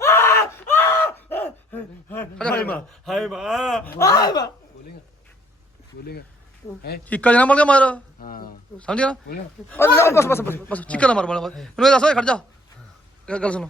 ਆ ਮਾ ਹਾਏ ਮਾ ਹਾਏ ਮਾ ਬੋਲੇਗਾ ਹੈ। ਚੀਕਾ ਜਨਾ ਮਰ ਗਿਆ ਮਾਰ। ਹਾਂ। ਸਮਝ ਗਿਆ ਨਾ? ਆ, ਬਸ ਬਸ ਬਸ ਬਸ ਚੀਕਾ ਨਾ ਮਾਰ ਮਾਰ। ਮੈਨੂੰ ਇਹ ਦੱਸ ਖੜ ਜਾ। ਗੱਲ ਸੁਣ।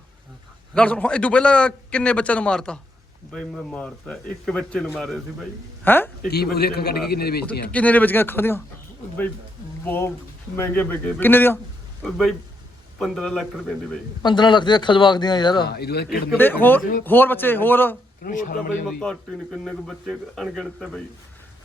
ਗੱਲ ਸੁਣ ਇਹ ਤੋਂ ਪਹਿਲਾਂ ਕਿੰਨੇ ਬੱਚਿਆਂ ਨੂੰ ਮਾਰਤਾ? ਬਈ ਮੈਂ ਮਾਰਤਾ ਇੱਕ ਬੱਚੇ ਨੂੰ ਮਾਰਿਆ ਸੀ ਬਾਈ। ਹੈ? ਕੀ ਉਹਦੇ ਅੱਖਾਂ ਕੱਢ ਕੇ ਕਿੰਨੇ ਦੇ ਵੇਚਤੀਆਂ? ਕਿੰਨੇ ਦੇ ਵਿੱਚ ਅੱਖਾਂ ਦੀਆਂ? ਬਈ ਬਹੁਤ ਮਹਿੰਗੇ ਵਿਕੇ ਕਿੰਨੇ ਦੀਆਂ? ਬਈ 15 ਲੱਖ ਰੁਪਏ ਦੀ ਬਈ। 15 ਲੱਖ ਦੀਆਂ ਅੱਖਾਂ ਜਵਾਕ ਦੀਆਂ ਯਾਰ। ਹਾਂ ਇਹਦੇ ਬਾਅਦ ਕਿਡਨੀ ਤੇ ਹੋਰ ਹੋਰ ਬੱਚੇ ਹੋਰ? ਉਹ ਤਾਂ ਬਈ ਮੈਂ ਘੱਟ ਹੀ ਨਹੀਂ ਕਿੰਨੇ ਕੁ ਬੱਚੇ ਅਣਗਿਣਤ ਹੈ ਬਈ।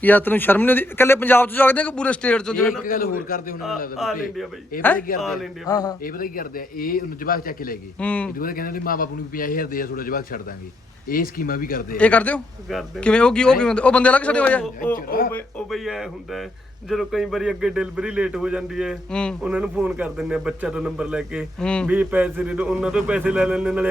ਯਾਰ ਤੈਨੂੰ ਸ਼ਰਮ ਨਹੀਂ ਆਉਂਦੀ? ਇਕੱਲੇ ਪੰਜਾਬ ਚ ਜਾਗਦੇ ਆ ਕਿ ਪੂਰੇ ਸਟੇਟ ਚ ਇਹ ਜਿਵੇਂ ਇੱਕ ਗੱਲ ਹੋਰ ਕਰਦੇ ਹੁਣ ਮੈਨੂੰ ਲੱਗਦਾ ਆਲ ਵੀ ਇੰਡੀਆ ਬਈ। ਇਹ ਪਤਾ ਕੀ ਆਲ ਕਰਦੇ ਆ? ਇੰਡੀਆ ਹਾਂ ਹਾਂ। ਇਹ ਪਤਾ ਕੀ ਕਰਦੇ ਆ? ਇਹ ਉਹਨੂੰ ਜਵਾਕ ਚੱਕ ਕੇ ਲੈ ਗਏ। ਹੂੰ। ਇਹਦੇ ਬਾਅਦ ਕਹਿੰਦੇ ਨੇ ਮਾਂ ਬਾਪ ਨੂੰ ਵੀ 50000 ਦੇ ਆ ਥੋੜਾ ਜਵਾਕ ਛੱਡ ਦਾਂਗੇ। ਇਹ ਸਕੀਮਾਂ ਵੀ ਕਰਦੇ ਆ। ਇਹ ਕਰਦੇ ਹੋ? ਕਰਦੇ ਕਿਵੇਂ? ਉਹ ਕੀ ਉਹ ਕਿਵੇਂ ਹੁੰਦੇ? ਉਹ ਬੰਦੇ ਅਲੱਗ ਛੱਡੇ ਹੋਏ ਆ। ਉਹ ਉਹ- ਉਹ ਬਈ ਉਹ ਬਈ ਐ ਹੁੰਦਾ ਹੈ, ਜਦੋਂ ਕਈ ਵਾਰੀ ਅੱਗੇ ਡਿਲੀਵਰੀ ਲੇਟ ਹੋ ਜਾਂਦੀ ਹੈ ਉਹਨਾਂ ਨੂੰ ਫੋਨ ਕਰ ਦਿੰਦੇ ਆ ਬੱਚਾ ਦਾ ਨੰਬਰ ਲੈ ਕੇ। ਵੀ ਪੈਸੇ ਦੇ ਦਿਓ ਉਹਨਾਂ ਤੋਂ ਪੈਸੇ ਲੈ ਲੈਣੇ ਨਾਲੇ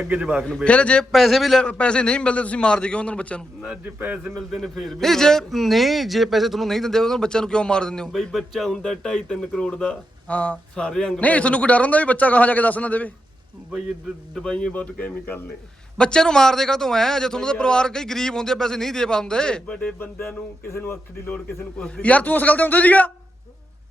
ਅੱਗੇ ਜਵਾਕ ਨੂੰ ਵੇਚ ਫਿਰ ਜੇ ਪੈਸੇ ਵੀ ਲੈ- ਪੈਸੇ ਨਹੀਂ ਮਿਲਦੇ ਤੁਸੀਂ ਮਾਰ ਦਿਓ ਉਹਨਾਂ ਨੂੰ ਬੱਚਿਆਂ ਨੂੰ। ਨਾ ਜੇ ਪੈਸੇ ਮਿਲਦੇ ਨੇ ਫੇਰ ਵੀ ਨਹੀਂ ਜੇ ਨਹੀਂ ਜੇ ਪੈਸੇ ਤੁਹਾਨੂੰ ਨਹੀਂ ਦਿੰਦੇ ਉਹਨਾਂ ਨੂੰ ਬੱਚਿਆਂ ਨੂੰ ਕਿਉਂ ਮਾਰ ਦਿੰਦੇ ਹੋ? ਬਈ ਬੱਚਾ ਹੁੰਦਾ 2.5 3 ਕਰੋੜ ਦਾ ਹਾਂ। ਸਾਰੇ ਅੰਗ ਨਹੀਂ ਤੁਹਾਨੂੰ ਕੋਈ ਡਰ ਹੁੰਦਾ ਵੀ ਬੱਚਾ ਕਹਾਂ ਜਾ ਕੇ ਦੱਸ ਨਾ ਦੇਵੇ? ਬਈ ਇਹ ਦ- ਦਵਾਈਆਂ ਬਹੁਤ ਕੈਮੀਕਲ ਨੇ। ਬੱਚੇ ਨੂੰ ਮਾਰ ਦੇਗਾ ਤੂੰ ਐ ਜੇ ਤੁਹਾਨੂੰ ਤਾਂ ਪਰਿਵਾਰ ਕਈ ਗਰੀਬ ਹੁੰਦੇ ਆ, ਪੈਸੇ ਨਹੀਂ ਦੇ ਪਾਉਂਦੇ। ਬੜੇ ਬੰਦਿਆਂ ਨੂੰ ਕਿਸੇ ਨੂੰ ਅੱਖ ਦੀ ਲੋੜ ਕਿਸੇ ਨੂੰ ਕੁਛ ਦੀ ਯਾਰ ਤੂੰ ਉਸ ਗੱਲ ਤੇ ਹੁੰਦੇ ਸੀਗਾ?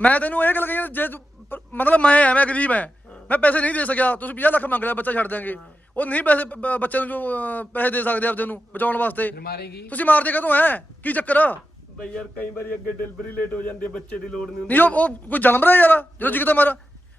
ਮੈਂ ਤੈਨੂੰ ਇਹ ਗੱਲ ਕਹੀ ਆ, ਜੇ ਤੂੰ- ਮਤਲਬ ਮੈਂ ਐ ਮੈਂ ਗਰੀਬ ਐ। ਮੈਂ ਪੈਸੇ ਨਹੀਂ ਦੇ ਸਕਿਆ ਤੁਸੀਂ 50 ਲੱਖ ਮੰਗ ਲਿਆ ਬੱਚਾ ਛੱਡ ਦਾਂਗੇ ਉਹ ਨਹੀਂ ਪੈਸੇ ਬ- ਬੱਚੇ ਨੂੰ ਜੋ ਅਹ, ਪੈਸੇ ਦੇ ਸਕਦੇ ਆਪਦੇ ਨੂੰ ਬਚਾਉਣ ਵਾਸਤੇ। ਮਾਰੇਗੀ। ਤੁਸੀਂ ਮਾਰ ਦੇਗਾ ਤੂੰ ਐ ਕੀ ਚੱਕਰ ਆ? ਬਈ ਯਾਰ ਕਈ ਵਾਰੀ ਅੱਗੇ ਡਿਲੀਵਰੀ ਲੇਟ ਹੋ ਜਾਂਦੀ ਹੈ ਬੱਚੇ ਦੀ ਲੋੜ ਨਹੀਂ ਹੁੰਦੀ। ਨਹੀਂ ਉਹ ਉਹ ਕੋਈ ਜਾਨਵਰ ਹੈ ਯਾਰ ਜਦੋਂ ਜਿਗਦਾ ਮਾਰ।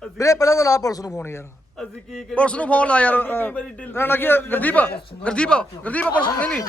ਵੀਰੇ ਪਹਿਲਾਂ ਤਾਂ ਲਾ ਪੁਲਿਸ ਨੂੰ ਫੋਨ ਯਾਰ। ਅਸੀਂ ਕੀ ਕਰੀਏ? ਪੁਲਿਸ ਨੂੰ ਫੋਨ ਲਾ ਯਾਰ delivery ਰਹਿਣਾ ਕੀ? ਗੁਰਦੀਪ ਗੁਰਦੀਪ ਗੁਰਦੀਪ ਪੁਲਿਸ ਨਹੀਂ ਨਹੀਂ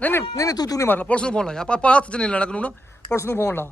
ਨਹੀਂ ਨਹੀਂ ਨਹੀਂ ਤੂੰ ਤੂੰ ਨਹੀਂ ਮਾਰਨਾ ਪੁਲਿਸ ਨੂੰ ਫੋਨ ਲਾ ਯਾਰ। ਆਪਾਂ ਹੱਥ 'ਚ ਨਹੀਂ ਲੈਣਾ ਕਾਨੂੰਨ। ਪੁਲਿਸ ਨੂੰ ਫੋਨ ਲਾ।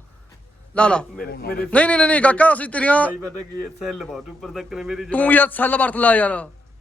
ਲਾ ਲਾ। ਨਹੀਂ ਨਹੀਂ ਨਹੀਂ, ਕਾਕਾ ਅਸੀਂ ਤੇਰੀਆਂ ਬਾਈ ਪਤਾ ਕੀ ਹੈ ਸੈੱਲ ਬਹੁਤ ਉੱਪਰ ਤੱਕ ਨੇ ਮੇਰੀ ਤੂੰ ਯਾਰ ਸੈੱਲ ਵਰਤ ਲਾ ਯਾਰ।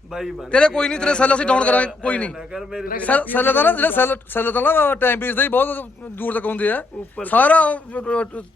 ਬਾਈ ਬਣ ਤੇਰੇ ਕੋਈ ਨਹੀਂ ਤੇਰੇ ਸੈੱਲ ਅਸੀਂ ਡਾਊਨ ਕਰਾਂਗੇ ਕੋਈ ਨਹੀਂ। ਨਾ ਸੈੱਲ ਦਾ ਨਾ ਜਿਹੜਾ ਸੈੱਲ ਸੈੱਲ ਦਾ ਨਾ ਟਾਈਮ ਪੀਸ ਦਾ ਹੀ ਬਹੁਤ ਦੂਰ ਤੱਕ ਹੁੰਦੇ ਆ। ਸਾਰਾ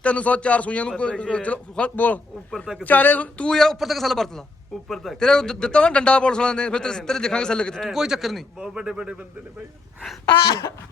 300 4 ਸੂਈਆਂ ਨੂੰ ਚਲੋ ਬੋਲ। ਉੱਪਰ ਤੱਕ ਚਾਰੇ ਤੂੰ ਯਾਰ ਉੱਪਰ ਤੱਕ ਸੈੱਲ ਵਰਤ ਲਾ। ਉੱਪਰ ਤੱਕ ਤੇਰੇ ਉਹ ਦ- ਦਿੱਤਾ ਨਾ ਡੰਡਾ ਪੁਲਿਸ ਵਾਲਿਆਂ ਨੇ ਫਿਰ ਤੇਰੇ ਤੇਰੇ ਦੇਖਾਂਗੇ ਸੈੱਲ ਕਿਤੇ ਤੂੰ ਕੋਈ ਚੱਕਰ ਨਹੀਂ। ਬਹੁਤ ਵੱਡੇ ਵੱਡੇ ਬੰਦੇ ਨੇ ਬਾਈ।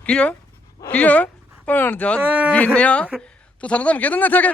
ਕੀ ਹੈ ਕੀ ਹੈ ਭੈਣ ਦਾ ਜੀਨਿਆ ਤੂੰ ਸਾਨੂੰ ਧਮਕੀ ਦਿੰਦਾ ਇੱਥੇ ਕਿ?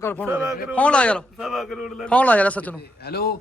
ਕਰ ਫੋਨ ਲਾ। ਫੋਨ ਲਾ ਯਾਰ। ਸਵਾ ਕਰੋੜ ਲੈ। ਫੋਨ ਲਾ ਯਾਰ ਸੱਚ ਨੂੰ। ਹੈਲੋ।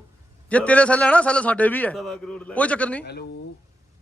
ਜੇ ਤੇਰੇ ਸੈੱਲ ਹੈ ਨਾ ਸੈੱਲ ਸਾਡੇ ਵੀ ਹੈ। ਸਵਾ ਕਰੋੜ ਲੈ। ਕੋਈ ਚੱਕਰ ਨਹੀਂ। ਹੈਲੋ।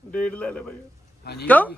ਡੇਢ ਲੈ ਲੈ ਭਾਈ ਹਾਂਜੀ। ਕਿਉਂ?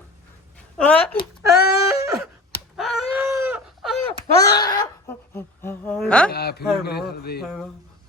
ਹੈ। ਆ ਫਿਰ ਮੇਰੇ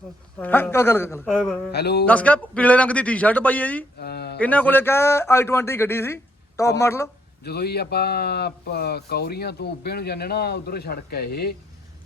ਦੇ ਗੱਲ ਗੱਲ ਗੱਲ। ਹੈਲੋ। ਦੱਸ ਕੇ ਪੀਲੇ ਰੰਗ ਦੀ ਟੀ-ਸ਼ਰਟ ਪਾਈ ਹੈ ਜੀ। ਇਹਨਾਂ ਕੋਲੇ ਕਹ i20 ਗੱਡੀ ਸੀ ਟੌਪ ਮਾਡਲ ਜਦੋਂ ਹੀ ਆਪਾਂ ਪ- ਕੌਰੀਆਂ ਤੋਂ ਉੱਬੇ ਨੂੰ ਜਾਂਦੇ ਨਾ ਉਧਰ ਸੜਕ ਹੈ ਇਹ।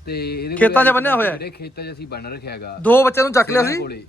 ਤੇ ਇਹਦੇ ਖੇਤਾਂ 'ਚ ਬੰਨਿਆ ਹੋਇਆ ਹੈ। ਖੇਤਾਂ 'ਚ ਅਸੀਂ ਬੰਨ ਰੱਖਿਆਗਾ ਦੋ ਬੱਚਿਆਂ ਨੂੰ ਚੱਕ ਲਿਆ ਸੀ? ਕੋਲੇ।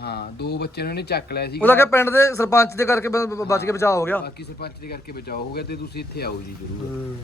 ਹਾਂ ਦੋ ਬੱਚੇ ਨੂੰ ਇਹਨੇ ਚੱਕ ਲਿਆ ਸੀ ਉਹਦਾ ਕਿ ਪਿੰਡ ਦੇ ਸਰਪੰਚ ਦੇ ਕਰਕੇ ਬ- ਬ- ਬਚ ਕੇ ਬਚਾਅ ਹੋ ਗਿਆ? ਬਾਕੀ ਸਰਪੰਚ ਦੇ ਕਰਕੇ ਬਚਾਓ ਹੋ ਗਿਆ ਤੇ ਤੁਸੀਂ ਇੱਥੇ ਆਓ ਜੀ ਜਰੂਰ।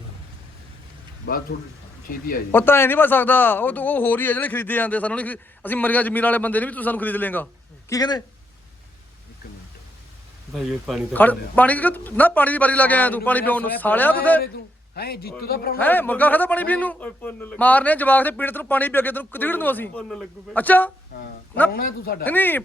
ਬਾਅਦ ਥੋੜੀ ਛੇਤੀ ਆ ਜੀ। ਉਹ ਤਾਂ ਐ ਨਹੀਂ ਬਚ ਸਕਦਾ। ਉਹ ਤਾਂ ਉਹ ਹੋ ਰਹੀ ਹੈ ਜਿਹੜੇ ਖਰੀਦੇ ਜਾਂਦੇ ਸਾਨੂੰ ਨਹੀਂ ਖਰੀ- ਅਸੀਂ ਮਰੀਆਂ ਜ਼ਮੀਨ ਵਾਲੇ ਬੰਦੇ ਨਹੀਂ ਵੀ ਤੂੰ ਸਾਨੂੰ ਖਰੀਦ ਲੇਗਾ ਕੀ ਕਹਿੰਦੇ? ਇੱਕ ਮਿੰਟ। ਭਾਈ ਇਹ ਪਾਣੀ ਤਾਂ ਖੜ ਪਾਣੀ ਕਿ ਨਾ ਪਾਣੀ ਦੀ ਬਾਰੀ ਲਾ ਕੇ ਆਇਆ ਤੂੰ ਪਾਣੀ ਪੀਉਣ ਨੂੰ। ਸਾਲਿਆ ਤੂੰ ਤੇ। ਤੂੰ। ਹੈ ਜੀਤੂ ਦਾ ਭਰਾ ਹੈ ਮੁਰਗਾ ਖਾਦਾ ਪਾਣੀ ਪੀਣ ਨੂੰ? ਓਏ ਪੁੰਨ ਲੱਗ। ਮਾਰਨੇ ਜਵਾਕ ਦੇ ਪੀਣ ਤੈਨੂੰ ਪਾਣੀ ਪੀ ਕੇ ਤੈਨੂੰ ਕਦੀੜ ਨੂੰ ਅਸੀਂ? ਪੁੰਨ ਲੱਗੂ ਭਾਈ। ਅੱਛਾ। ਹਾਂ ਕੌਣਾ ਤੂੰ ਸਾਡਾ। ਨਹੀਂ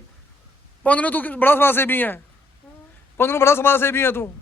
ਪੰਦ ਨੂੰ ਤੂੰ ਬੜਾ ਸਮਾਜ ਸੇਵੀ ਹੈ ਪੰਦ ਨੂੰ ਬੜਾ ਸਮਾਜ ਸੇਵੀ ਹੈ ਤੂੰ।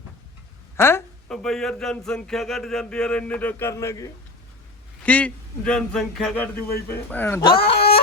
ਹੈ? ਓ ਭਾਈ ਯਾਰ ਜਨਸੰਖਿਆ ਘਟ ਜਾਂਦੀ ਯਾਰ ਇੰਨੇ ਦਾ ਕਰਨਾ ਕੀ? ਕੀ? ਜਨਸੰਖਿਆ ਘਟ ਜੂ ਬਾਈ ਪਏ ਭੈਣ ਦਾ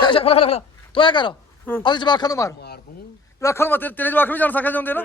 ਅੱਛਾ, ਖੜਾ ਖੜਾ ਤੂੰ ਐ ਕਰ। ਆਪਦੇ ਜਵਾਕਾਂ ਨੂੰ ਮਾਰ। ਮਾਰ ਤੂੰ ਜਵਾਕਾਂ ਨੂੰ ਮਾਰ, ਤੇਰੇ ਤੇਰੇ ਜਵਾਕ ਵੀ ਜਾਣ ਸਕਦੇ ਜਾਂਦੇ ਨਾ।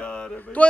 ਤੂੰ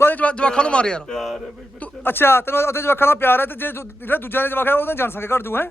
ਤੂੰ ਇਹ ਜਵਾਕਾਂ ਨੂੰ ਮਾਰ ਯਾਰ। ਪਿਆਰ ਹੈ ਭਾਈ ਤੂੰ ਬੱਚਾ ਅੱਛਾ ਤੈਨੂੰ ਉਹਦੇ ਜਵਾਕਾਂ ਨਾਲ ਪਿਆਰ ਹੈ ਤੇ ਜੇ ਦੂ- ਜਿਹੜੇ ਦੂਜਿਆਂ ਦੇ ਜਵਾਕ ਹੈ ਉਹਦੇ ਜਾਣ ਸਕੇ ਘੜ ਜੂ ਹੈ?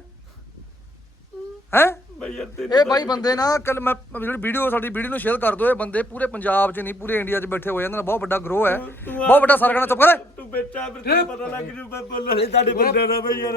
ਹੈ? ਭਾਈ ਯਾਰ ਤੇ ਇਹ ਬਾਈ ਬੰਦੇ ਨਾ ਕੱਲ ਮੈਂ ਜਿਹੜੀ ਵੀਡੀਓ ਸਾਡੀ ਵੀਡੀਓ ਨੂੰ ਸ਼ੇਅਰ ਕਰ ਦਿਓ ਇਹ ਬੰਦੇ ਪੂਰੇ ਪੰਜਾਬ 'ਚ ਨਹੀਂ ਪੂਰੇ ਇੰਡੀਆ 'ਚ ਬੈਠੇ ਹੋਏ ਇਹਨਾਂ ਦਾ ਬਹੁਤ ਵੱਡਾ ਗਰੋਹ ਹੈ। ਬਹੁਤ ਵੱਡਾ ਸਰਗਣਾ ਚੁੱਪ ਕਰ। ਤੂੰ ਬੱਚਾ ਫਿਰ ਤੈਨੂੰ ਪਤਾ ਲੱਗ ਜੂ ਮੈਂ ਬੋਲਣੇ ਸਾਡੇ ਬੰਦਿਆਂ ਦਾ ਭਾਈ ਯਾਰ।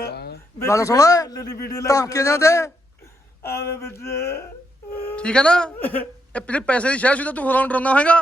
ਗੱਲ ਸੁਣ ਦੀ ਵੀਡੀਓ ਲੱਗ ਧਮਕੀਆਂ ਨਾ ਦੇ। ਆਵੇ ਬੱਚੇ ਠੀਕ ਹੈ ਨਾ? ਇਹ ਜਿਹੜੇ ਪੈਸੇ ਦੀ ਸ਼ਹਿਰ ਸੀ ਤਾਂ ਤੂੰ ਹੋਰਾਂ ਡਰਾਉਂਦਾ ਹੋਏਗਾ।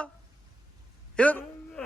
ਇਹ ਯਾਰ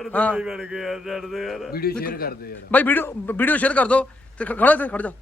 ਤੇ ਭਾਈ ਬਣ ਗਿਆ ਯਾਰ ਛੱਡ ਦੇ ਯਾਰ। ਵੀਡੀਓ ਸ਼ੇਅਰ ਕਰ ਦਿਓ ਯਾਰ। ਬਾਈ ਵੀਡੀਓ ਵੀਡੀਓ ਸ਼ੇਅਰ ਕਰ ਦਿਓ ਤੇ ਖ- ਖੜਾ ਇੱਥੇ ਖੜ ਜਾ।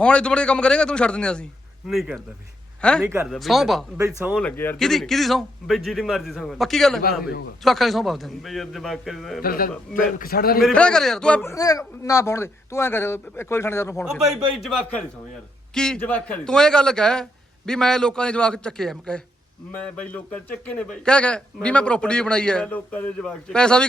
ਹੁਣ ਇਦੋਂ ਬੜੇ ਕੰਮ ਕਰੇਗਾ ਤੈਨੂੰ ਛੱਡ ਦਿੰਦੇ ਅਸੀਂ। ਨਹੀਂ ਕਰਦਾ ਬਈ। ਹੈਂ? ਨਹੀਂ ਕਰਦਾ ਬਈ। ਸਹੁੰ ਪਾ। ਬਈ ਸੌ ਲੱਗੇ ਯਾਰ ਕਿਹਦੀ ਕਿਹਦੀ ਸੌ? ਬਈ ਜਿਹਦੀ ਮਰਜ਼ੀ ਸੌ ਪੱਕੀ ਗੱਲ ਹਾਂ? ਬਈ। ਜਵਾਕਾਂ ਦੀ ਸੌ ਪਾ ਦਿੰਦੇ ਬਈ ਯਾਰ ਜਵਾਕ ਕਰ ਚੱਲ ਚੱਲ ਮੈਂ- ਚੱਲ ਛੱਡ ਦਾ। ਮੇਰੀ ਫਿਰ ਕਰ ਯਾਰ ਤੂੰ ਨਾ ਪਾਉਣ ਦੇ। ਤੂੰ ਐ ਕਰ ਇੱਕ ਵਾਰੀ ਥਾਣੇਦਾਰ ਨੂੰ ਫੋਨ ਕਰ ਬਈ ਬਈ ਜਵਾਕ ਖੜੀ ਸੌ ਯਾਰ। ਕੀ? ਜਵਾਕ ਖੜੀ ਤੂੰ ਇਹ ਗੱਲ ਕਹਿ ਵੀ ਮੈਂ ਲੋਕਾਂ ਦੇ ਜਵਾਕ ਚੱਕੇ ਆ ਕਹਿ। ਮੈਂ ਬਈ ਲੋਕਾਂ ਦੇ ਚੱਕੇ ਨੇ ਬਈ। ਕਹਿ ਕਹਿ ਵੀ ਮੈਂ ਪ੍ਰਾਪਰਟੀ ਬਣਾਈ ਮੈਂ ਹੈ ਲੋਕਾਂ ਦੇ ਜਵਾਕ ਚੱਕੇ। ਪੈਸਾ ਵੀ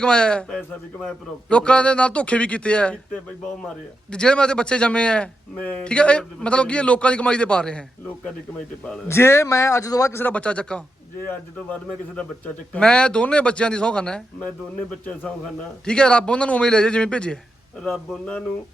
ਕਮਾਇਆ ਹੈ। ਪੈਸਾ ਵੀ ਕਮਾਇਆ ਪ੍ਰੋਪਰ ਲੋਕਾਂ ਦੇ ਨਾਲ ਧੋਖੇ ਵੀ ਕੀਤੇ ਆ। ਕਿਤੇ ਬਈ ਬਹੁਤ ਮਾਰੇ ਆ। ਜਿਹੜੇ ਮੈਂ ਤੇ ਬੱਚੇ ਜੰਮੇ ਆ ਮੈਂ ਠੀਕ ਹੈ ਇਹ ਮਤਲਬ ਕਿ ਇਹ ਲੋਕਾਂ ਦੀ ਕਮਾਈ ਤੇ ਪਾ ਰਹੇ ਹੈ। ਲੋਕਾਂ ਦੀ ਕਮਾਈ ਤੇ ਪਾਲ ਰਿਹਾ ਜੇ ਮੈਂ ਅੱਜ ਤੋਂ ਬਾਅਦ ਕਿਸੇ ਦਾ ਬੱਚਾ ਚੱਕਾਂ। ਜੇ ਅੱਜ ਤੋਂ ਬਾਅਦ ਮੈਂ ਕਿਸੇ ਦਾ ਬੱਚਾ ਚੱਕਾਂ। ਮੈਂ ਦੋਨੇ ਬੱਚਿਆਂ ਦੀ ਸਹੁੰ ਖਾਨਾ ਹੈ। ਮੈਂ ਦੋਨੇ ਬੱਚੇ ਸੌ ਖਾਨਾ ਠੀਕ ਹੈ ਰੱਬ ਉਹਨਾਂ ਨੂੰ ਉਵੇਂ ਹੀ ਲੈ ਜਾਏ ਜਿਵੇਂ ਭੇਜਿਆ ਰੱਬ ਉਹਨਾਂ ਨੂੰ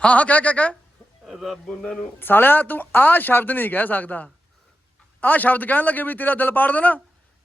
ਹਾਂ ਹਾਂ ਕਹਿ ਕਹਿ ਕਹਿ। ਰੱਬ ਉਹਨਾਂ ਨੂੰ ਸਾਲਿਆ ਤੂੰ ਆਹ ਸ਼ਬਦ ਨਹੀਂ ਕਹਿ ਸਕਦਾ। ਆਹ ਸ਼ਬਦ ਕਹਿਣ ਲੱਗੇ ਵੀ ਤੇਰਾ ਦਿਲ ਪਾੜ ਦੇਣਾ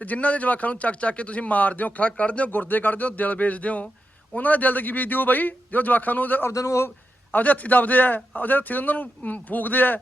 ਤੇ ਜਿਨ੍ਹਾਂ ਦੇ ਜਵਾਕਾਂ ਨੂੰ ਚੱਕ ਚੱਕ ਕੇ ਤੁਸੀਂ ਮਾਰਦੇ ਹੋ ਖਾ ਕੱਢਦੇ ਹੋ ਗੁਰਦੇ ਕੱਢਦੇ ਹੋ ਦਿਲ ਵੇਚਦੇ ਹੋ ਉਹਨਾਂ ਦੇ ਦਿਲ ਤੇ ਕੀ ਬੀਜਦੀ ਹੋ ਬਾਈ? ਜੋ ਜਵਾਕਾਂ ਨੂੰ ਆਪਦੇ ਨੂੰ ਉਹ ਆਪਦੇ ਹੱਥੀ ਦਬਦੇ ਆ ਆਪਦੇ ਹੱਥੀ ਉਹਨਾਂ ਨੂੰ ਫੂਕਦੇ ਆ।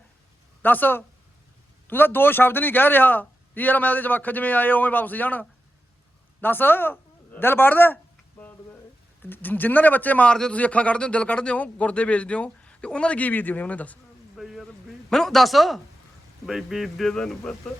ਦੱਸ ਤੂੰ ਤਾਂ ਦੋ ਸ਼ਬਦ ਨਹੀਂ ਕਹਿ ਰਿਹਾ ਵੀ ਯਾਰ ਮੈਂ ਉਹਦੇ ਜਵਾਕ ਜਿਵੇਂ ਆਏ ਉਵੇਂ ਵਾਪਸ ਜਾਣ। ਦੱਸ ਦਿਲ ਪਾੜਦਾ ਜਿਨ੍ਹਾਂ ਦੇ ਬੱਚੇ ਮਾਰਦੇ ਹੋ ਤੁਸੀਂ ਅੱਖਾਂ ਕੱਢਦੇ ਹੋ ਦਿਲ ਕੱਢਦੇ ਹੋ ਗੁਰਦੇ ਵੇਚਦੇ ਹੋ ਤੇ ਉਹਨਾਂ ਦੀ ਕੀ ਬੀਜਦੀ ਹੋਣੀ ਉਹਨੇ ਦੱਸ। ਮੈਨੂੰ ਦੱਸ। ਬਈ ਬੀਤ ਦੇ ਤੁਹਾਨੂੰ ਪਤਾ।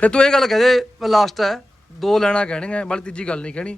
ਫਿਰ ਤੂੰ ਇਹ ਗੱਲ ਕਹਦੇ ਲਾਸਟ ਹੈ ਦੋ ਲੈਣਾ ਕਹਿਣੀਆਂ ਬੜੀ ਤੀਜੀ ਗੱਲ ਨਹੀਂ ਕਹਿਣੀ।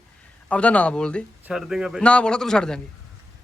ਆਪਦਾ ਨਾਂ ਬੋਲ ਦੇ। ਛੱਡ ਦੇਗਾ ਬਈ। ਨਾ ਬੋਲਾ ਤੈਨੂੰ ਛੱਡ ਦਿਆਂਗੇ।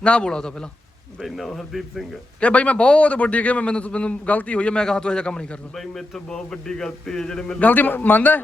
ਨਾ ਬੋਲਾ ਤਾਂ ਪਹਿਲਾਂ। ਬਈ ਨਾ ਹਰਦੀਪ ਸਿੰਘ ਕਿ ਬਾਈ ਮੈਂ ਬਹੁਤ ਵੱਡੀ ਕਿ ਮੈਨੂੰ ਮੈਨੂੰ ਗਲਤੀ ਹੋਈ ਹੈ ਮੈਂ ਕਹਾ ਤੂੰ ਇਹ ਜਿਹਾ ਕੰਮ ਨਹੀਂ ਕਰਦਾ ਬਈ ਮੇਰੇ ਤੋਂ ਬਹੁਤ ਵੱਡੀ ਗਲਤੀ ਹੈ ਜਿਹੜੇ ਮੈਂ ਗਲਤੀ ਮੰਨਦਾ ਹੈ?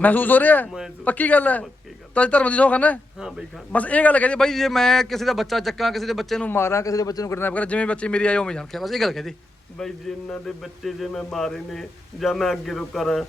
ਮਹਿਸੂਸ ਹੋ ਰਿਹਾ ਹੈ? ਪੱਕੀ ਗੱਲ ਹੈ? ਪੱਕੀ ਗੱਲ। ਤਾਂ ਧਰਮ ਦੀ ਸੌ ਖਾਨਾ ਹੈ? ਹਾਂ ਬਈ ਖਾਨ। ਬਸ ਇਹ ਗੱਲ ਕਹਦੇ ਬਾਈ ਜੇ ਮੈਂ ਕਿਸੇ ਦਾ ਬੱਚਾ ਚੱਕਾਂ ਕਿਸੇ ਦੇ ਬੱਚੇ ਨੂੰ ਮਾਰਾਂ ਕਿਸੇ ਦੇ ਬੱਚੇ ਨੂੰ ਕਿਡਨੈਪ ਕਰਾਂ ਜਿਵੇਂ ਬੱਚੇ ਮੇਰੇ ਆਏ ਉਵੇਂ ਜਾਣ। ਕੇ ਬਸ ਇਹ ਗੱਲ ਕਹਦੇ ਬਈ ਜਿਨ੍ਹਾਂ ਦੇ ਬੱਚੇ ਜੇ ਮੈਂ ਮਾਰੇ ਨੇ ਜਾਂ ਮੈਂ ਅੱਗੇ ਤੋਂ ਕਰਾਂ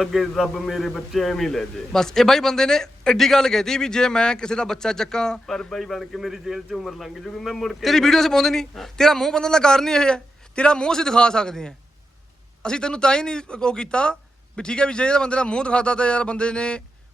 ਅੱਗੇ ਰੱਬ ਮੇਰੇ ਬੱਚੇ ਐਵੇਂ ਹੀ ਲੈ ਜੇ। ਬਸ ਇਹ ਬਾਈ ਬੰਦੇ ਨੇ ਐਡੀ ਗੱਲ ਕਹਦੀ ਵੀ ਜੇ ਮੈਂ ਕਿਸੇ ਦਾ ਬੱਚਾ ਚੱਕਾਂ ਪਰ ਬਈ ਬਣ ਕੇ ਮੇਰੀ ਜੇਲ੍ਹ 'ਚ ਉਮਰ ਲੰਘ ਜੂਗੀ ਮੈਂ ਮੁੜ ਕੇ ਤੇਰੀ ਵੀਡੀਓ 'ਚ ਪਾਉਂਦੇ ਨਹੀਂ। ਤੇਰਾ ਮੂੰਹ ਬੰਦਨ ਦਾ ਕਾਰਨ ਹੀ ਇਹ ਹੈ। ਤੇਰਾ ਮੂੰਹ ਅਸੀਂ ਦਿਖਾ ਸਕਦੇ ਹਾਂ। ਅਸੀਂ ਤੈਨੂੰ ਤਾਂ ਹੀ ਨਹੀਂ ਉਹ ਕੀਤਾ ਵੀ ਠੀਕ ਹੈ ਵੀ ਜੇ ਇਹਦਾ ਬੰਦੇ ਦਾ ਮੂੰਹ ਦਿਖਾਤਾ ਤਾਂ ਯਾਰ ਬੰਦੇ ਨੇ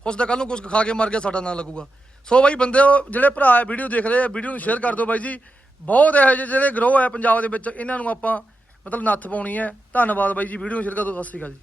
ਉਸ ਦਾ ਕੱਲ ਨੂੰ ਕੁਝ ਖਾ ਕੇ ਮਰ ਗਿਆ ਸਾਡਾ ਨਾਂ ਲੱਗੂਗਾ। ਸੋ ਬਾਈ ਬੰਦੇ ਜਿਹੜੇ ਭਰਾ ਵੀਡੀਓ ਦੇਖ ਰਹੇ ਆ ਵੀਡੀਓ ਨੂੰ ਸ਼ੇਅਰ ਕਰ ਦਿਓ ਬਾਈ ਜੀ। ਬਹੁਤ ਇਹੋ ਜਿਹੇ ਜਿਹੜੇ ਗਰੋਹ ਹੈ ਪੰਜਾਬ ਦੇ ਵਿੱਚ ਇਹਨਾਂ ਨੂੰ ਆਪਾਂ ਮਤਲਬ ਨੱਥ ਪਾਉਣੀ ਹੈ। ਧੰਨਵਾਦ ਬਾਈ ਜੀ, ਵੀਡੀਓ ਨੂੰ ਸ਼ੇਅਰ ਕਰ ਦਿਓ, ਸਤਿ ਸ਼੍ਰੀ ਅਕਾਲ ਜੀ।